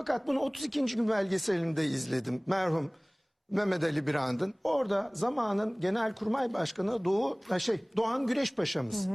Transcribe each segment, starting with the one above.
Fakat bunu 32. gün belgeselinde izledim. Merhum Mehmet Ali Birand'ın. Orada zamanın Genelkurmay Başkanı Doğu şey Doğan Güreş Paşa'mız.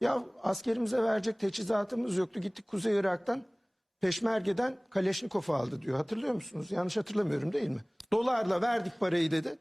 Ya askerimize verecek teçhizatımız yoktu. Gittik Kuzey Irak'tan Peşmerge'den Kaleşnikov aldı diyor. Hatırlıyor musunuz? Yanlış hatırlamıyorum değil mi? Dolarla verdik parayı dedi.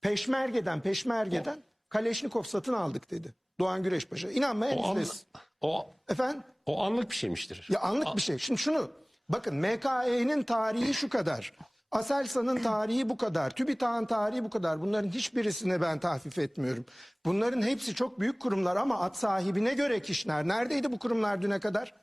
Peşmerge'den Peşmerge'den Kaleşnikov satın aldık dedi. Doğan Güreş Paşa. İnanmayan O, an, izlesin. o, Efendim? o anlık bir şeymiştir. Ya anlık bir şey. Şimdi şunu bakın MKE'nin tarihi şu kadar. Aselsan'ın tarihi bu kadar. TÜBİTAK'ın tarihi bu kadar. Bunların hiçbirisine ben tahfif etmiyorum. Bunların hepsi çok büyük kurumlar ama at sahibine göre kişiler. Neredeydi bu kurumlar düne kadar?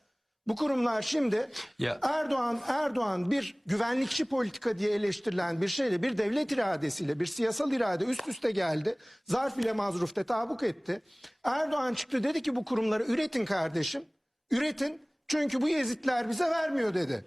Bu kurumlar şimdi Ya- Erdoğan Erdoğan bir güvenlikçi politika diye eleştirilen bir şeyle bir devlet iradesiyle bir siyasal irade üst üste geldi. Zarf ile mazruf tetabuk etti. Erdoğan çıktı dedi ki bu kurumları üretin kardeşim. Üretin çünkü bu yezitler bize vermiyor dedi.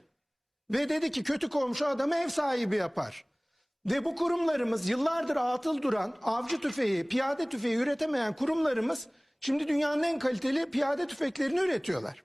Ve dedi ki kötü komşu adamı ev sahibi yapar. Ve bu kurumlarımız yıllardır atıl duran avcı tüfeği, piyade tüfeği üretemeyen kurumlarımız şimdi dünyanın en kaliteli piyade tüfeklerini üretiyorlar.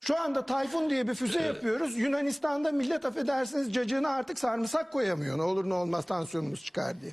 Şu anda Tayfun diye bir füze yapıyoruz. Yunanistan'da millet affedersiniz cacığına artık sarımsak koyamıyor. Ne olur ne olmaz tansiyonumuz çıkar diye.